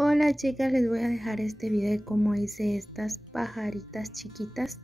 Hola chicas, les voy a dejar este video de cómo hice estas pajaritas chiquitas.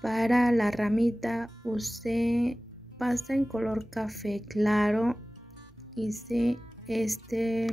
Para la ramita usé pasta en color café claro. Hice este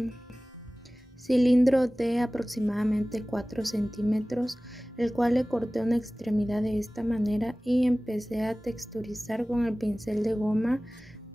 cilindro de aproximadamente 4 centímetros, el cual le corté una extremidad de esta manera y empecé a texturizar con el pincel de goma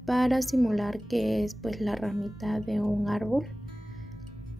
para simular que es pues la ramita de un árbol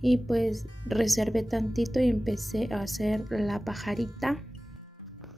y pues reservé tantito y empecé a hacer la pajarita.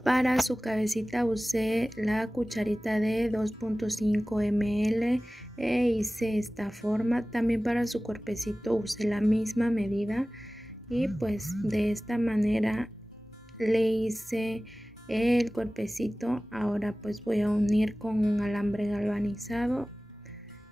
Para su cabecita usé la cucharita de 2.5 ml e hice esta forma. También para su cuerpecito usé la misma medida y pues de esta manera le hice el cuerpecito. Ahora pues voy a unir con un alambre galvanizado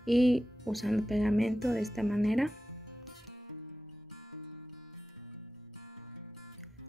y usando pegamento de esta manera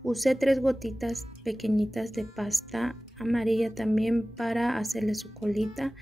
Usé tres gotitas pequeñitas de pasta amarilla también para hacerle su colita.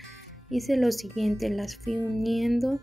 Hice lo siguiente, las fui uniendo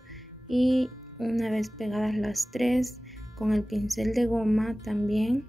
y una vez pegadas las tres con el pincel de goma también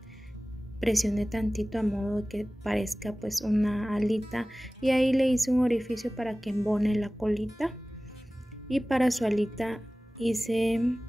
presioné tantito a modo que parezca pues una alita y ahí le hice un orificio para que embone la colita y para su alita hice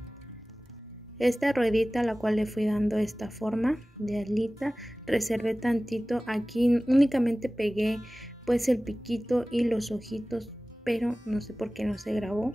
esta ruedita la cual le fui dando esta forma de alita reservé tantito. Aquí únicamente pegué pues el piquito y los ojitos pero no sé por qué no se grabó.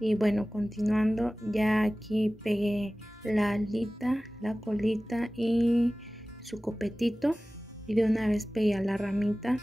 Y bueno continuando ya aquí pegué la alita la colita y su copetito. Y de una vez pegué a la ramita.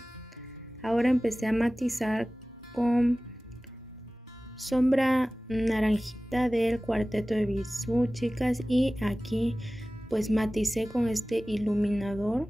Ahora empecé a matizar con sombra naranjita del cuarteto de bisú chicas. Y aquí pues maticé con este iluminador.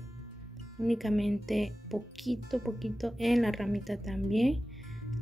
Únicamente poquito poquito en la ramita también.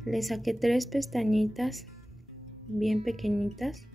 Le saqué tres pestañitas bien pequeñitas.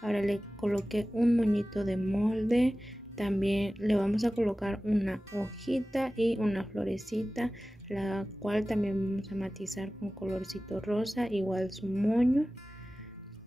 Ahora le coloqué un moñito de molde también le vamos a colocar una hojita y una florecita la cual también vamos a matizar con colorcito rosa igual su moño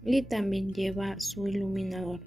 y también lleva su iluminador.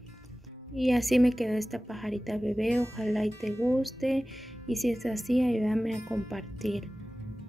Y así me quedó esta pajarita bebé ojalá y te guste y si es así ayúdame a compartir.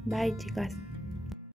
Bye chicas